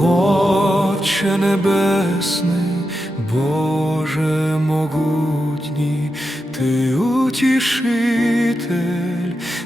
Отче Небесний, Боже могутній, Ти утішитель,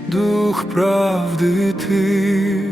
Дух правди Ти,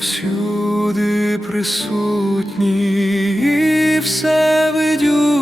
всюди присутній і всевидючий,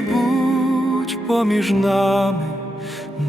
будь поміж нами,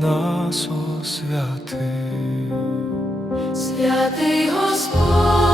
нас освяти. Святий Господь,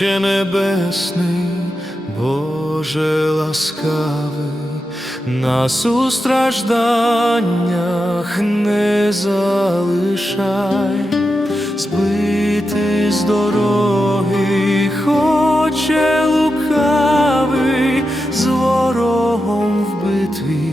Отче Небесний, Боже ласкавий, нас у стражданнях не залишай, збити з дороги, ще лукавий, з ворогом в битві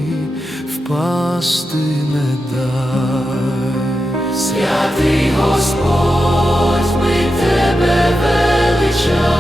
впасти не дай. Святий Господь, ми тебе величаєм,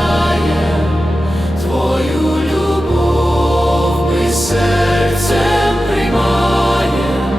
Твою любов ми серцем приймаєм,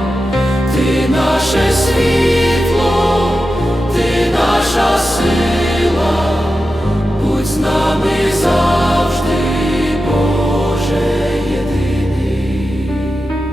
ти наше.